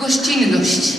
gościnność.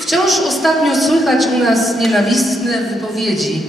Wciąż ostatnio słychać u nas nienawistne wypowiedzi.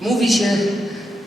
Mówi się,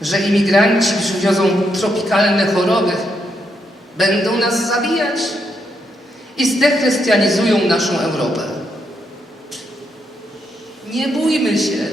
że imigranci przywiozą tropikalne choroby, będą nas zabijać i zdechrystianizują naszą Europę. Nie bójmy się.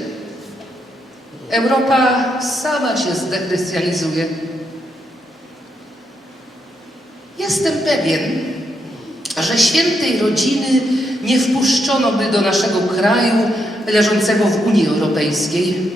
Europa sama się zdechrystianizuje. Jestem pewien, że świętej rodziny nie wpuszczono by do naszego kraju leżącego w Unii Europejskiej,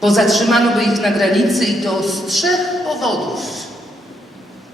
bo zatrzymano by ich na granicy i to z trzech powodów.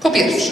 Po pierwsze,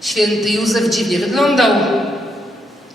święty Józef dziwnie wyglądał,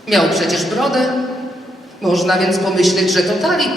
miał przecież brodę, można więc pomyśleć, że to talib.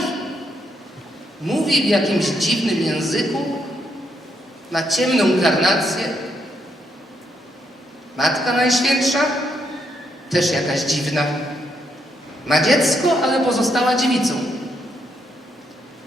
Mówi w jakimś dziwnym języku, ma ciemną karnację. Matka Najświętsza też jakaś dziwna. Ma dziecko, ale pozostała dziewicą.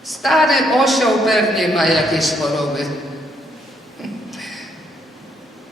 Stary osioł pewnie ma jakieś choroby.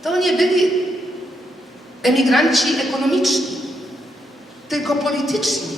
To nie byli emigranci ekonomiczni, tylko polityczni.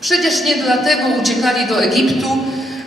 Przecież nie dlatego uciekali do Egiptu,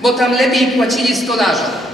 bo tam lepiej płacili stolarzom.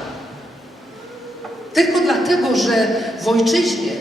Tylko dlatego, że w ojczyźnie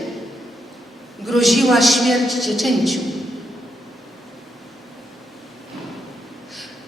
groziła śmierć dziecięciu.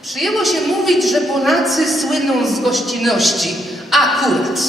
Przyjęło się mówić, że Polacy słyną z gościnności. Akurat.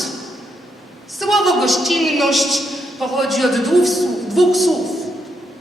Słowo gościnność pochodzi od dwóch słów, dwóch słów.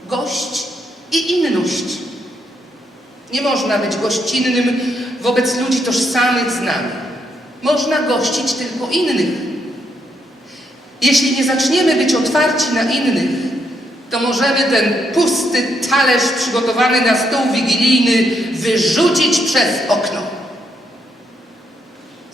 Gość i inność. Nie można być gościnnym wobec ludzi tożsamych z nami. Można gościć tylko innych. Jeśli nie zaczniemy być otwarci na innych, to możemy ten pusty talerz przygotowany na stół wigilijny wyrzucić przez okno.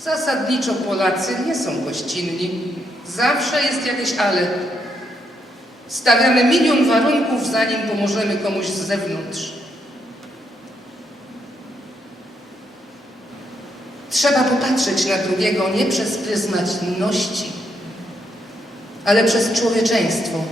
Zasadniczo Polacy nie są gościnni. Zawsze jest jakieś ale. Stawiamy milion warunków, zanim pomożemy komuś z zewnątrz. Trzeba popatrzeć na drugiego nie przez pryzmat inności, ale przez człowieczeństwo,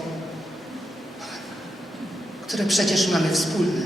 które przecież mamy wspólne.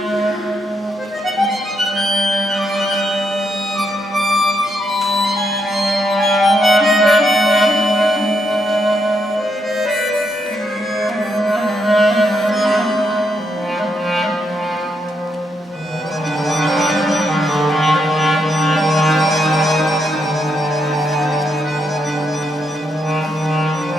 Nie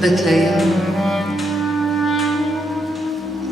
Betlejem,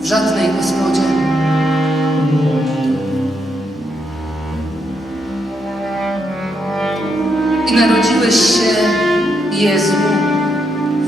w żadnej gospodzie. I narodziłeś się, Jezu,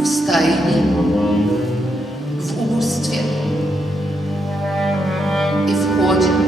w stajni, w ubóstwie i w chłodzie.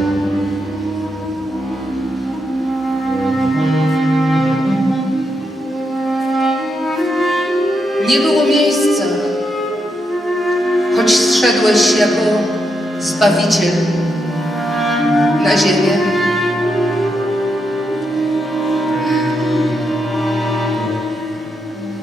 Zszedłeś jako Zbawiciel na ziemię.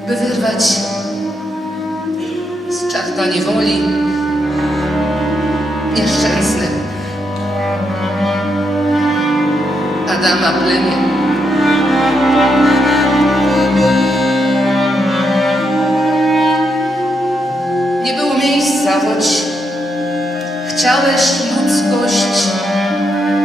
By wyrwać z czarna niewoli nieszczęsne Adama plemię. Nie było miejsca, choć Chciałeś ludzkość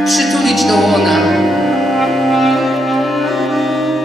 przytulić do łona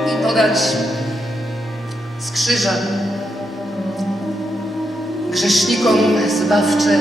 i podać z krzyża grzesznikom zbawcze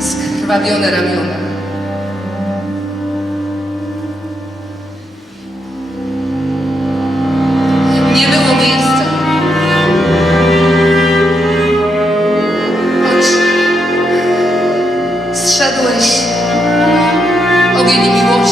skrwawione ramiona.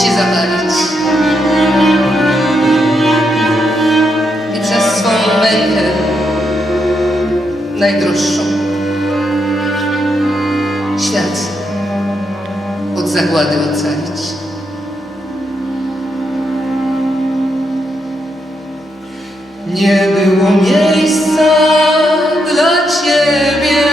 cię zawalić. I przez swoją mękę najdroższą świat od zagłady ocalić. Nie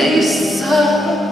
pensar.